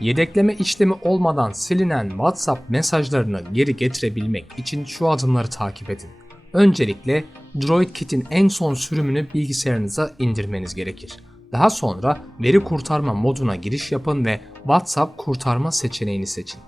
Yedekleme işlemi olmadan silinen WhatsApp mesajlarını geri getirebilmek için şu adımları takip edin. Öncelikle DroidKit'in en son sürümünü bilgisayarınıza indirmeniz gerekir. Daha sonra veri kurtarma moduna giriş yapın ve WhatsApp kurtarma seçeneğini seçin.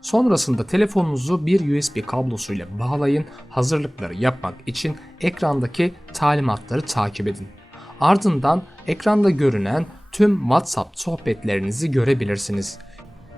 Sonrasında telefonunuzu bir USB kablosuyla bağlayın. Hazırlıkları yapmak için ekrandaki talimatları takip edin. Ardından ekranda görünen tüm WhatsApp sohbetlerinizi görebilirsiniz.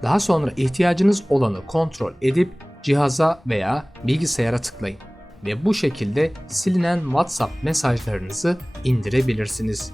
Daha sonra ihtiyacınız olanı kontrol edip cihaza veya bilgisayara tıklayın ve bu şekilde silinen WhatsApp mesajlarınızı indirebilirsiniz.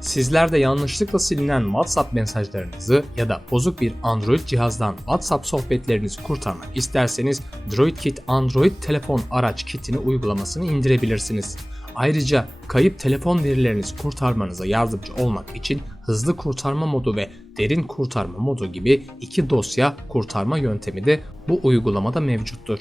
Sizler de yanlışlıkla silinen WhatsApp mesajlarınızı ya da bozuk bir Android cihazdan WhatsApp sohbetlerinizi kurtarmak isterseniz DroidKit Android telefon araç kitini uygulamasını indirebilirsiniz. Ayrıca kayıp telefon verilerinizi kurtarmanıza yardımcı olmak için hızlı kurtarma modu ve derin kurtarma modu gibi iki dosya kurtarma yöntemi de bu uygulamada mevcuttur.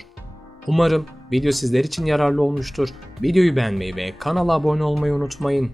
Umarım video sizler için yararlı olmuştur. Videoyu beğenmeyi ve kanala abone olmayı unutmayın.